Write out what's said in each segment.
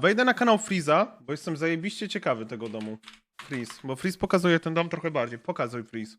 Wejdę na kanał Freeza, bo jestem zajebiście ciekawy tego domu. Freeze, bo Freeze pokazuje ten dom trochę bardziej. Pokazuj Freeze.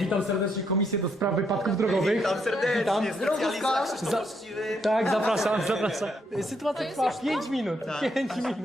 Witam serdecznie Komisję do Spraw Wypadków Drogowych. Witam serdecznie, Witam. specjalista Krzysztof. Tak, zapraszam, zapraszam. Sytuacja trwa już to? 5 minut. Tak. 5 minut.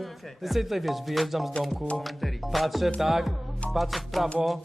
Ja sobie tutaj wiesz, wyjeżdżam z domku, patrzę tak, patrzę w prawo,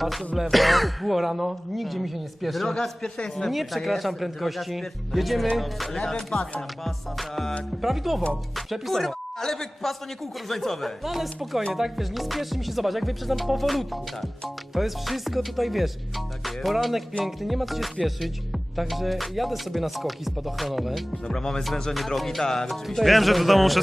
patrzę w lewo. Było rano, nigdzie mi się nie spieszy. Droga z pierwszeństwem. Nie tutaj przekraczam jest, prędkości. droga z pierwszeństwem. Jedziemy Lewym pasem. Pasa, tak. prawidłowo, przepisowo. Kurwa, ale wy pas to nie kółko różańcowe. No ale spokojnie, tak wiesz, nie spieszy mi się, zobacz, jak wyprzedzam powolutku. Tak. To jest wszystko tutaj, wiesz, Tak jest. poranek piękny, nie ma co się spieszyć. Także jadę sobie na skoki spadochronowe. Dobra, mamy zwężenie drogi, tak, oczywiście. Wiem, że do domu muszę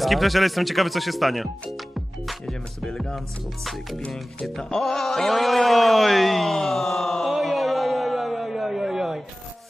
skipnąć, ale jestem ciekawy, co się stanie. Jedziemy sobie elegancko, cyk, pięknie, tak. Oj, Oj, oj, oj, oj. Oj,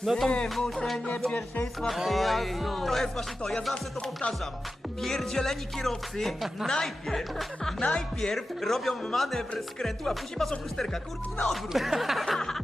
No to Wymuszenie pierwszeństwa przejazdu. to jest właśnie to, ja zawsze to powtarzam. Pierdzieleni kierowcy najpierw, najpierw robią manewr skrętu, a później patrzą w lusterka. Na odwrót.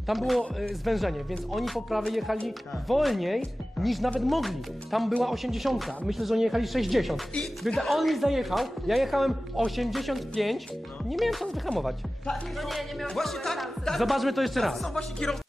tam było y, zwężenie, więc oni po prawej jechali wolniej niż nawet mogli. Tam była 80, myślę, że oni jechali 60. I- Więc on mi zajechał, ja jechałem 85, nie miałem szans wyhamować. No nie, nie miałeś Właśnie tak, tak. Zobaczmy to jeszcze raz. są właśnie kierowcy.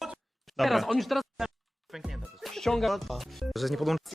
Teraz, Dobra. on już teraz Pęknięta też. ściąga. Że nie podłączy.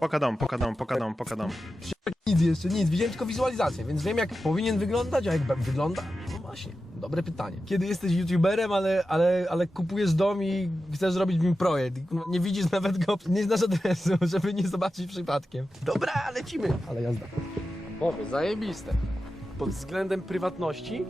Pokadam, pokadam, pokadam, pokadam. Nic jeszcze, nic. Widziałem tylko wizualizację, więc wiem jak powinien wyglądać, a jak wygląda? No właśnie, dobre pytanie. Kiedy jesteś youtuberem, ale, ale, ale kupujesz dom i chcesz zrobić w nim projekt, nie widzisz nawet go, nie znasz adresu, żeby nie zobaczyć przypadkiem. Dobra, lecimy. Ale jazda. O, zajebiste. Pod względem prywatności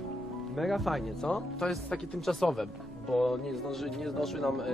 mega fajnie, co? To jest takie tymczasowe, bo nie, zdąży, nie zdążył nam e,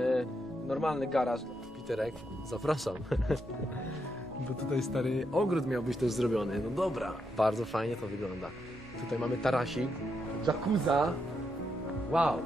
normalny garaż. Piterek, zapraszam. Bo tutaj stary ogród miał być też zrobiony. No dobra. Bardzo fajnie to wygląda. Tutaj mamy tarasik, jacuzza. Wow.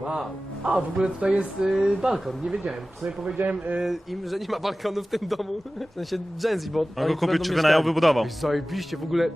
Wow. A, w ogóle tutaj jest y, balkon, nie wiedziałem. W sumie powiedziałem y, im, że nie ma balkonu w tym domu. W sensie Genzi, bo On oni go tu kupił, będą czy mieszkali. wynajął, wybudował. Zajebiście, w ogóle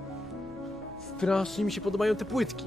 strasznie mi się podobają te płytki.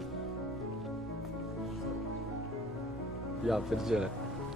Ja pierdzielę.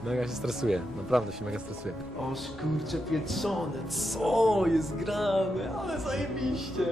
Mega się stresuję, naprawdę się mega stresuję. O kurcze pieczone, co jest grane, ale zajebiście.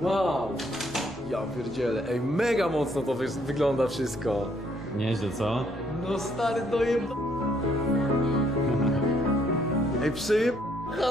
Wow. Ja pierdzielę, ej mega mocno to wy wygląda wszystko. Nieźle, co? No stary dojeb... Ej przyjeb...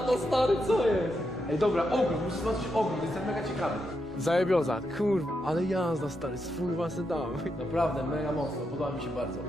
to stary, co jest? Ej dobra, ogród, muszę zobaczyć ogród, jestem mega ciekawy. Zajebioza, kurwa, ale jazda stary, swój własny dom. Naprawdę, mega mocno, podoba mi się bardzo.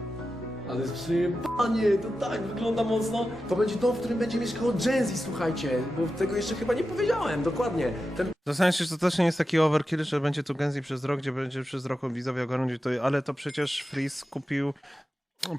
Ale przyjebanie, to tak wygląda mocno. To będzie dom, w którym będzie mieszkało Genzi, słuchajcie, bo tego jeszcze chyba nie powiedziałem, dokładnie. Ten Zastanawiam się, czy to też nie jest taki overkill, że będzie tu Genzi przez rok, gdzie będzie przez rok widzowie ogarnąć to, ale to przecież Freeze kupił...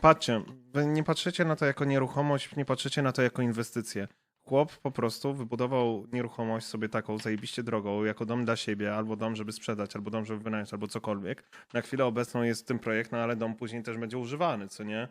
Patrzcie, wy nie patrzycie na to jako nieruchomość, nie patrzycie na to jako inwestycję. Chłop po prostu wybudował nieruchomość sobie taką zajebiście drogą, jako dom dla siebie, albo dom, żeby sprzedać, albo dom, żeby wynająć, albo cokolwiek. Na chwilę obecną jest tym projekt, no ale dom później też będzie używany, co nie?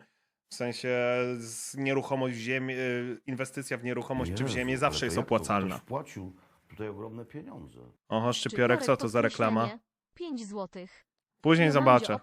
W sensie z nieruchomość w ziemię, y, inwestycja w nieruchomość czy w Jezu, ziemię zawsze to jest to? opłacalna. Płacił tutaj ogromne pieniądze. Oho, szczypiorek, co to za reklama? 5 złotych. Później zobaczę.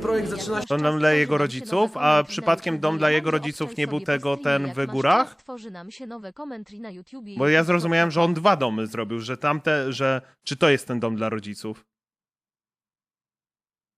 Projekt zaczyna się- To dom dla jego rodziców, a przypadkiem dom dla jego rodziców nie był tego ten w górach? Tworzy nam się nowe commentary na YouTubie. Bo ja zrozumiałem, że on dwa domy zrobił, że tamte, że... Czy to jest ten dom dla rodziców?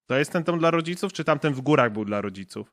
To jest ten dom dla rodziców, czy tamten w górach był dla rodziców?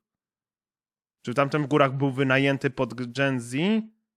Czy tamten w górach był wynajęty pod Gen Z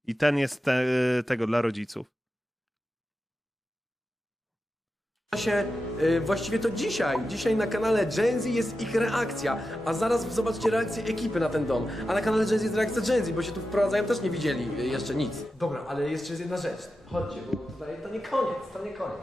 i ten jest te, tego dla rodziców? Się y, właściwie to dzisiaj. Dzisiaj na kanale Genzy jest ich reakcja, a zaraz zobaczcie reakcję ekipy na ten dom. A na kanale Genzy jest reakcja Genzy, bo się tu wprowadzają też nie widzieli y, jeszcze nic. Dobra, ale jeszcze jest jedna rzecz. Chodźcie, bo tutaj to nie koniec, to nie koniec.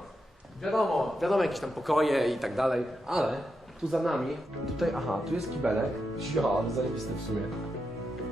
Wiadomo, wiadomo jakieś tam pokoje i tak dalej, ale tu za nami, tutaj, aha, tu jest kibelek. Ja, zajebisty w sumie.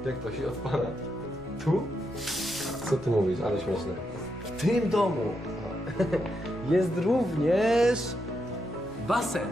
Jak to się odpala? Tu? Co ty mówisz, ale śmieszne. W tym domu jest również basen.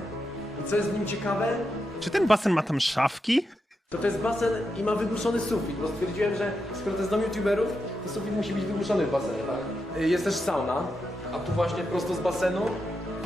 I co jest w nim ciekawe, Czy ten basen ma tam szafki? to to jest basen i ma wygłuszony sufit, bo stwierdziłem, że skoro to jest dom youtuberów, to sufit musi być wygłuszony w basenie, tak? Y, Jest też sauna, a tu właśnie prosto z basenu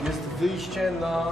jest wyjście na,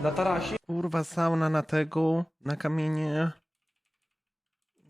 na tarasie. Kurwa, sauna na tego, na kamienie.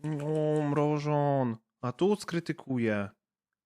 No, mrożon. A tu skrytykuje.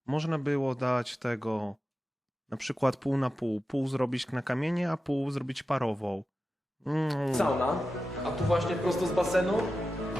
można było dać tego na przykład pół na pół. Pół zrobić na kamienie, a pół zrobić parową. Mm. sauna, a tu właśnie prosto z basenu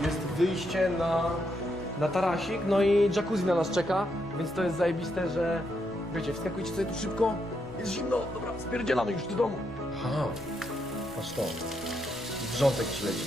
jest wyjście na, na tarasik, no i jacuzzi na nas czeka, więc to jest zajebiste, że wiecie, wskakujcie sobie tu szybko, jest zimno, dobra, spierdzielamy już do domu. Aha, patrz to, wrzątek ci leci,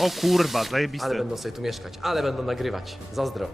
O kurwa, zajebiste. ale będą sobie tu mieszkać, ale będą nagrywać, zazdro.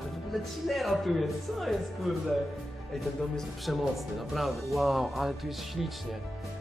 Ale w ogóle chillera tu jest, co jest kurde? Ej, ten dom jest przemocny, naprawdę. Wow, ale tu jest ślicznie.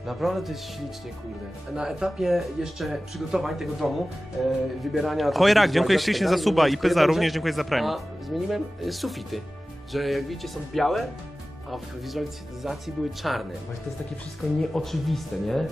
Naprawdę to jest ślicznie, kurde. Na etapie jeszcze przygotowań tego domu, e, wybierania... Chojrak, dziękuję ślicznie za suba i Pyza jedną również dziękuję za Prime. A zmieniłem e, sufity, że jak widzicie są białe, a w wizualizacji były czarne. Właśnie to jest takie wszystko nieoczywiste, nie?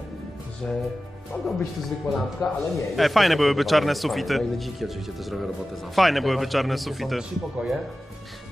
Że mogła być tu zwykła lampka, ale nie. E, fajne byłyby Fajne, czarne fajne. sufity. No i dziki oczywiście też robią robotę zawsze. Fajne byłyby czarne widzicie, sufity. Są trzy pokoje,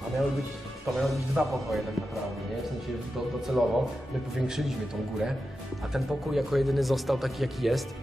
a miały być, to miały być dwa pokoje tak naprawdę, nie? W sensie do, docelowo. My powiększyliśmy tą górę, a ten pokój jako jedyny został taki jaki jest.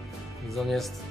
Więc on jest,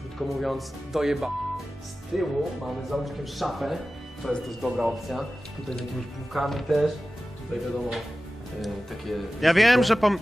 krótko mówiąc, dojeba. Z tyłu mamy za łóżkiem szafę, to jest dość dobra opcja. Tutaj z jakimiś półkami też. Tutaj wiadomo, e, takie... Ja wiem, że pom-.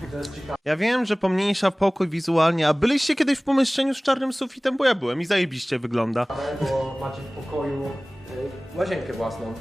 Ja wiem, że pomniejsza pokój wizualnie, a byliście kiedyś w pomieszczeniu z czarnym sufitem, bo ja byłem i zajebiście wygląda. bo macie w pokoju y, łazienkę własną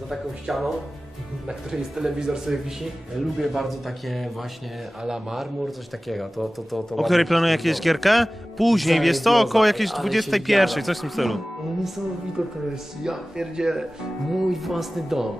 za taką ścianą, na której jest telewizor sobie wisi. Lubię bardzo takie właśnie ala marmur, coś takiego. To, to, to, to O której planuję jakieś gierkę? Później, wiesz co, około jakiejś Ale się 21, jaram. coś w tym stylu. No Niesamowite to jest, ja pierdzielę, mój własny dom.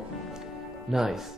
Nice.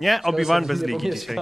Nie, Obi-Wan bez ligi dzisiaj.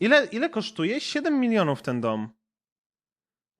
Ile, ile kosztuje? 7 milionów ten dom.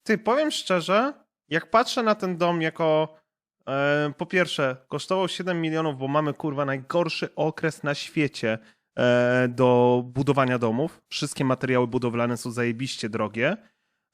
Ty, powiem szczerze, jak patrzę na ten dom jako e, po pierwsze, kosztował 7 milionów, bo mamy kurwa najgorszy okres na świecie e, do budowania domów. Wszystkie materiały budowlane są zajebiście drogie.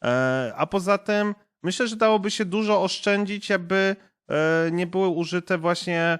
E, a poza tym myślę, że dałoby się dużo oszczędzić, jakby e, nie były użyte właśnie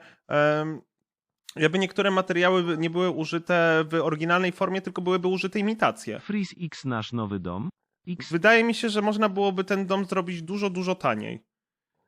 jakby niektóre materiały nie były użyte w oryginalnej formie, tylko byłyby użyte imitacje. Freeze X nasz nowy dom. X Wydaje mi się, że można byłoby ten dom zrobić dużo, dużo taniej.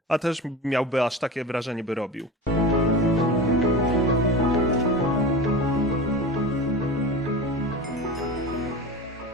A też miałby aż takie wrażenie, by robił.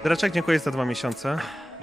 Draczek, dziękuję za dwa miesiące.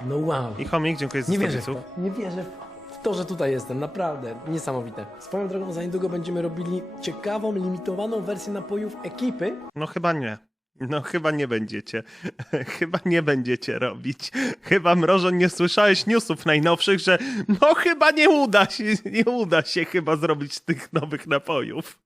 No wow. I Chomik, dziękuję za Nie 100 wierzę w to. Nie wierzę w to, że tutaj jestem. Naprawdę. Niesamowite. Swoją drogą za niedługo będziemy robili ciekawą, limitowaną wersję napojów ekipy. No chyba nie. No chyba nie będziecie. chyba nie będziecie robić. Chyba Mrożon nie słyszałeś newsów najnowszych, że no chyba nie uda się, nie uda się chyba zrobić tych nowych napojów.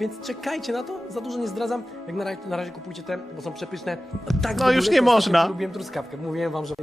Więc czekajcie na to, za dużo nie zdradzam. Jak na razie, na razie kupujcie te, bo są przepyszne. Tak, No w ogóle już nie można. Lubiłem truskawkę, mówiłem wam, że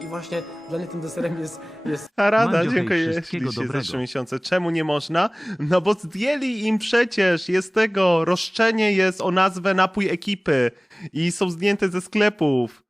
i właśnie dla mnie tym deserem jest, jest A rada, hej, dziękuję wszystkiego za dobrego. trzy miesiące. Czemu nie można? No bo zdjęli im przecież, jest tego, roszczenie jest o nazwę napój ekipy i są zdjęte ze sklepów.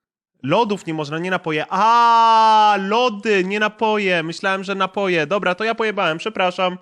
Lodów nie można, nie napoje. A, lody, nie napoje. Myślałem, że napoje. Dobra, to ja pojebałem, przepraszam.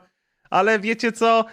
Ale wiecie co?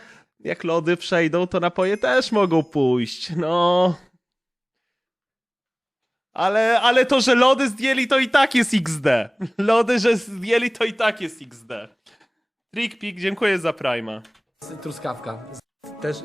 Jak lody przejdą, to napoje też mogą pójść. No. Ale, ale to, że lody zdjęli, to i tak jest XD. Lody, że zdjęli, to i tak jest XD. Trickpik, dziękuję za Prima. truskawka. Też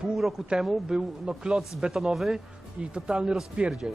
pół roku temu był no, kloc betonowy i totalny rozpierdziel.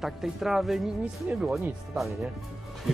Tak, tej trawy, ni, nic tu nie było, nic, totalnie, nie?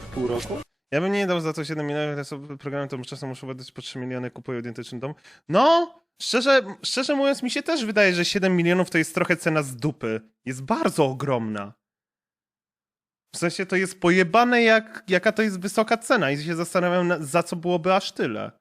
w pół roku? Ja bym nie dał za to 7 milionów, ja sobie programem to czasem muszę wydać po 3 miliony, kupuję identyczny dom. No, szczerze, szczerze mówiąc, mi się też wydaje, że 7 milionów to jest trochę cena z dupy. Jest bardzo ogromna. W sensie to jest pojebane, jak, jaka to jest wysoka cena i się zastanawiam, na- za co byłoby aż tyle.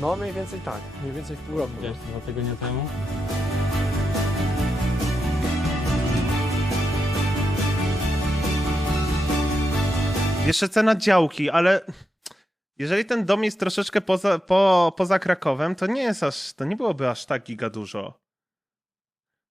No mniej więcej tak, mniej więcej w pół roku. Dwa tygodnie temu. Jeszcze cena działki, ale jeżeli ten dom jest troszeczkę poza, po, poza Krakowem, to nie jest aż, to nie byłoby aż tak giga dużo.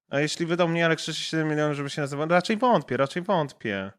A jeśli wydał mnie Alek 37 milionów, żeby się nazywał, raczej wątpię, raczej wątpię.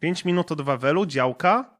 5 minut od Wawelu, działka?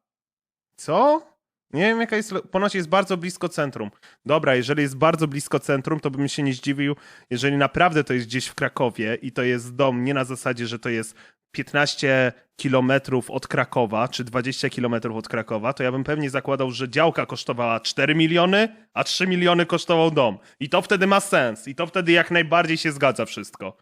Co? Nie wiem jaka jest, ponoć jest bardzo blisko centrum. Dobra, jeżeli jest bardzo blisko centrum, to bym się nie zdziwił, jeżeli naprawdę to jest gdzieś w Krakowie i to jest dom nie na zasadzie, że to jest 15 kilometrów od Krakowa, czy 20 kilometrów od Krakowa, to ja bym pewnie zakładał, że działka kosztowała 4 miliony, a 3 miliony kosztował dom. I to wtedy ma sens. I to wtedy jak najbardziej się zgadza wszystko.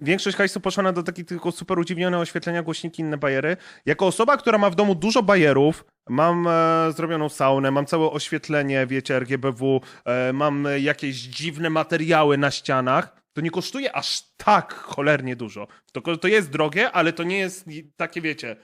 Większość hajsu poszła na do takich tylko super udziwnione oświetlenia, głośniki, inne bajery. Jako osoba, która ma w domu dużo bajerów, mam e, zrobioną saunę, mam całe oświetlenie, wiecie, RGBW, e, mam jakieś dziwne materiały na ścianach, to nie kosztuje aż tak cholernie dużo. To, to jest drogie, ale to nie jest takie, wiecie,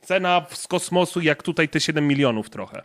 cena z kosmosu jak tutaj te 7 milionów trochę.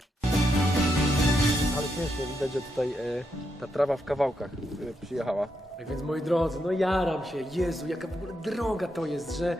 Śmiesznie, widać, że tutaj e, ta trawa w kawałkach e, przyjechała. Tak więc moi drodzy, no jaram się, Jezu, jaka w ogóle droga to jest, że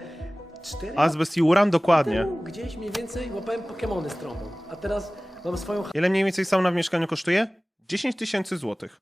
cztery Azbest i uran, dokładnie. temu gdzieś mniej więcej łapałem Pokemony z trąbą, a teraz mam swoją Ile mniej więcej sauna w mieszkaniu kosztuje? 10 tysięcy złotych.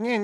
Nie,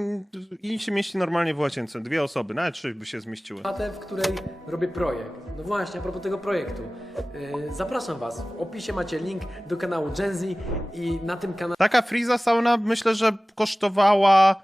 i się mieści normalnie w łazience. Dwie osoby, nawet trzy by się zmieściły. chatę, w której robię projekt. No właśnie, a propos tego projektu. E, zapraszam Was, w opisie macie link do kanału Genzy i na tym kanale Taka friza sauna myślę, że kosztowała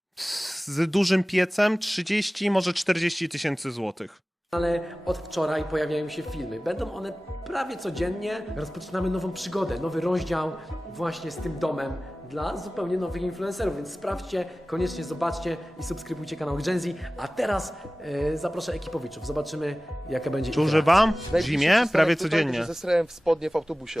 z dużym piecem 30, może 40 tysięcy złotych. Ale od wczoraj pojawiają się filmy. Będą one prawie codziennie. Rozpoczynamy nową przygodę, nowy rozdział właśnie z tym domem dla zupełnie nowych influencerów, więc sprawdźcie, koniecznie zobaczcie i subskrybujcie kanał Genzy. A teraz e, zaproszę ekipowiczów. Zobaczymy, jaka będzie Czy interakcja. używam? W zimie? Prawie codziennie. Zesrałem w spodnie w autobusie.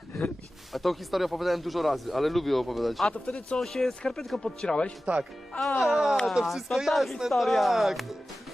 A tą historię opowiadałem dużo razy, ale lubię opowiadać. A to wtedy co się skarpetką podcierałeś? tak. A, to wszystko to ta jasne, historia. tak.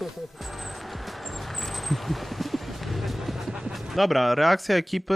Dobra, reakcja ekipy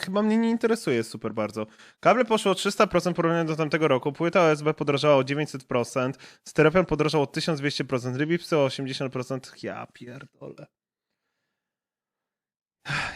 chyba mnie nie interesuje super bardzo. Kable poszło o 300% w porównaniu do tamtego roku, płyta OSB podrożała o 900%, stereopian podrożał o 1200%, rybipsy o 80%. Ja pierdolę.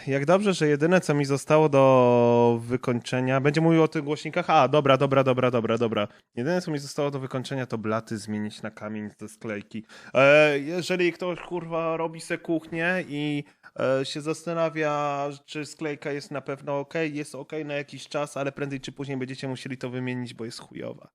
Jak dobrze, że jedyne co mi zostało do wykończenia. Będzie mówił o tych głośnikach. A, dobra, dobra, dobra, dobra, dobra. Jedyne co mi zostało do wykończenia to blaty zmienić na kamień ze sklejki. E, jeżeli ktoś kurwa robi se kuchnię i e, się zastanawia, czy sklejka jest na pewno ok, jest ok na jakiś czas, ale prędzej czy później będziecie musieli to wymienić, bo jest chujowa.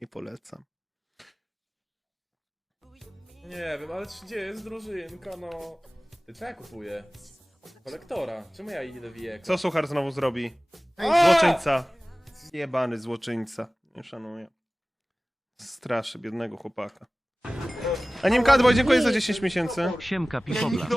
Nie polecam. Nie wiem, ale czy gdzie jest drużynka, no... Ja kupuję? Kolektora. Czemu ja idę w jego? Co Suchar znowu zrobi? Złoczyńca. Jebany złoczyńca. Nie szanuję. Straszy biednego chłopaka. A nim Kadboj, dziękuję za 10 miesięcy. Siemka Pipoblasz.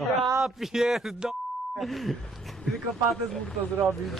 Ja pierdo... Tylko pates mógł to zrobić.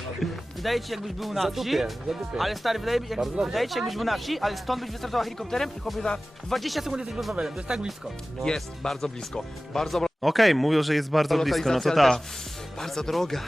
Wydaje ci się, jakbyś był na wsi, Zadupię, zadupię. ale stary, wydaje, jak, dobrze. wydaje ci się, jakbyś był na wsi, ale stąd byś wystartował helikopterem i chłopie za 20 sekund jesteś pod Wawelem. To jest tak blisko. Jest, bardzo blisko. Bardzo Okej, mówią, że jest bardzo blisko, no to lokalizacja, ta. Bardzo droga.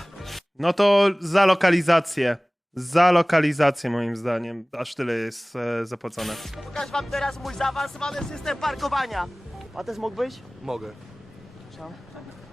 No to za lokalizację. Za lokalizację moim zdaniem. Aż tyle jest e, zapłacone. Pokaż wam teraz mój zaawansowany system parkowania. Pates mógłbyś? Mogę.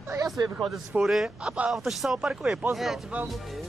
No ja sobie wychodzę z fury, a pa, to się samo parkuje, pozdro.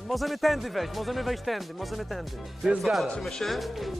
Możemy tędy wejść, możemy wejść tędy, możemy tędy. Tu jest garaż. Zobaczymy się.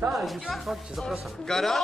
Tak, już chodźcie, zapraszam. Garaż?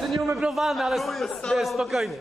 To nie umeblowane, ale wiesz, spokojnie.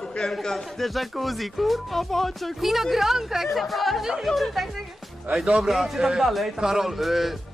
Kuchenka. Te jacuzzi, kurwa, bocze, Winogronko, jak się położy, tak, tak. Ej, dobra. Idźcie tam e, dalej, tam Karol,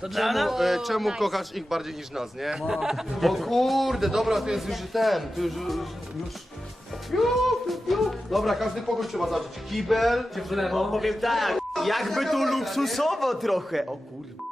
e, czemu, e, czemu kochasz ich bardziej niż nas, nie? O kurde, dobra, to jest już ten, to już... już, już. Piu, piu, piu. Dobra, każdy pokój trzeba zacząć. Kibel. w lewo. Powiem tak, jakby tu luksusowo trochę. O kurwa.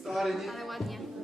Stary, nie... Ale ładnie.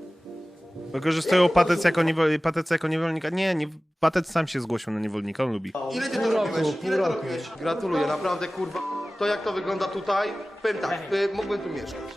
Wykorzystują patec jako, niewol... patec jako niewolnika. Nie, nie, patec sam się zgłosił na niewolnika, on lubi. Ile ty to robiłeś? Ile to robiłeś? Gratuluję, naprawdę kurwa. To jak to wygląda tutaj, powiem tak, y, mógłbym tu mieszkać.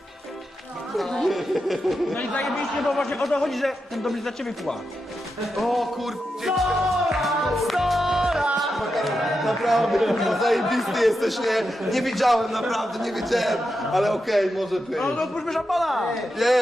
No i zajebiście, bo właśnie o to chodzi, że ten dom jest dla ciebie pła. O kurwa. Naprawdę, kurwa, zajebisty jesteś, nie? Nie widziałem, naprawdę, nie wiedziałem. Ale okej, może być. No odpuśćmy szampana! Nie.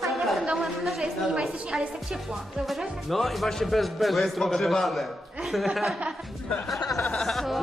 Fajnie w tym domu na pewno, że jest minimalistycznie, ale jest tak ciepło. Zauważyłeś? Tak? No i właśnie bez, bez... Bo jest pogrzewane.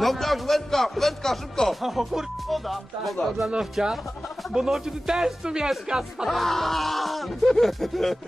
No tak, wędka, wędka, szybko. O kurwa, woda! To dla Nowcia. Bo no ty też tu mieszkasz!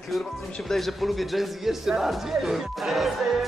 Kurwa, co mi się wydaje, że polubię Gen Z jeszcze bardziej, kurwa.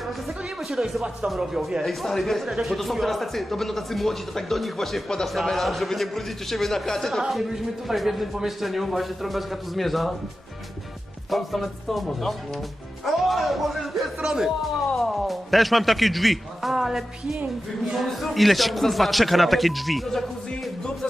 Może zagonimy się do nich, zobacz co tam robią, wiesz. Ej stary, wiesz, bo to są teraz tacy, to będą tacy młodzi, to tak do nich właśnie wpadasz na melanż, żeby nie brudzić u siebie na chacie, to Byliśmy tutaj w jednym pomieszczeniu, właśnie trąbeczka tu zmierza. Tam stronę to możesz. No. O, może z dwie strony! Też mam takie drzwi. Ale pięknie. Ile ci kurwa czeka na takie drzwi?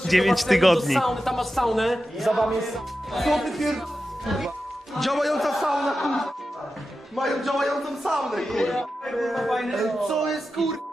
Dziewięć tygodni. Sauny, tam masz saunę, za wami jest... Co ty pier... Działająca sauna, kurwa! Mają działającą saunę, kurwa! Ej, co jest, kurwa?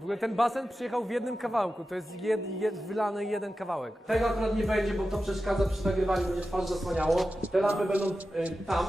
W ogóle ten basen przyjechał w jednym kawałku, to jest jed, jed, wylany jeden kawałek. Tego akurat nie będzie, bo to przeszkadza przy nagrywaniu, będzie twarz zasłaniało. Te lampy będą y, tam,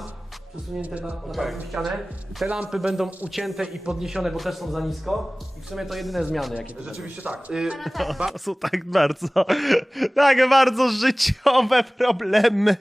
przesunięte na, na tamtą ścianę. Te lampy będą ucięte i podniesione, bo też są za nisko. I w sumie to jedyne zmiany, jakie to Rzeczywiście tak. Y, To są tak bardzo, tak bardzo życiowe problemy.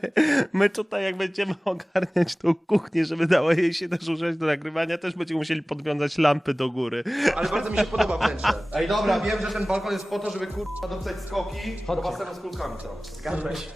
My tutaj jak będziemy ogarniać tą kuchnię, żeby dało jej się też użyć do nagrywania, też będziemy musieli podwiązać lampy do góry. ale bardzo mi się podoba wnętrze. Ej, dobra, wiem, że ten balkon jest po to, żeby kurwa dopcać skoki do basenu z kulkami, co? Zgadza się.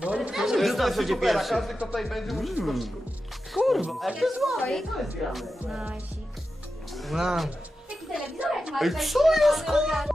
No i To jest to jest super, a każdy, kto tutaj będzie, musi skoczyć. kurwa. Swoich? Najsik. Taki telewizor jak masz. Ej, taki co jest, kolorowy.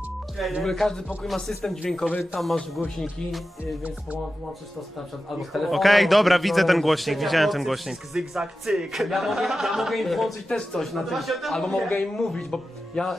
W ogóle każdy pokój ma system dźwiękowy, tam masz głośniki, y, więc połączysz to z, na przykład albo z telefonu. Okej, dobra, widzę ten głośnik, widziałem ten głośnik. Zygzak, cyk. Ja mogę, ja mogę im włączyć też coś na tym, albo mogę im mówić, bo ja...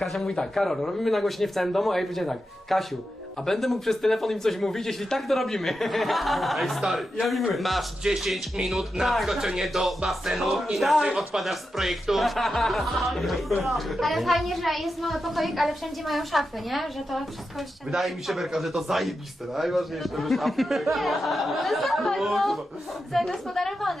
Kasia mówi tak, Karol, robimy nagłośnienie w całym domu, a ja powiedziałem tak, Kasiu, a będę mógł przez telefon im coś mówić, jeśli tak, to robimy. Ej, stary. Ja mi mówię, Masz 10 minut na Tak. wskoczenie do basenu, inaczej odpadasz z projektu. Ale fajnie, że jest mały pokoik, ale wszędzie mają szafy, nie? Że to wszystko jeszcze... Wydaje mi się, Berka, że to zajebiste, najważniejsze, że szafy. No zobacz, no. Zagospodarowane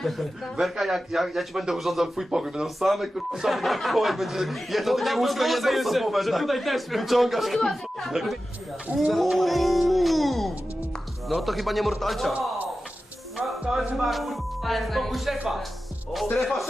wszystko. Werka, jak, jak ja ci będę urządzał twój pokój, będą same kurwa szafy na kołek, będzie jedno takie łóżko, jedno osobowe, że tak. tutaj też... Wyciągasz tam. Uuu. No to chyba nie mortalcia. To trzeba spokój szefa. Strefa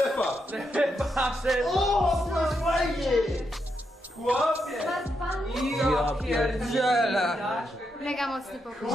szefa. O, to fajnie. Chłopie. Ja pierdzielę. Mega mocny pokój.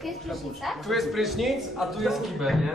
To jest prysznic, tak? Tu jest prysznic, a tu jest kibel, nie?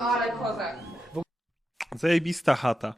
Ale kozak. Zajebista chata.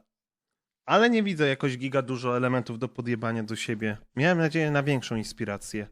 Ale nie widzę jakoś giga dużo elementów do podjebania do siebie. Miałem nadzieję na większą inspirację.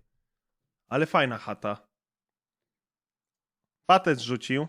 Ale fajna chata. Patec rzucił.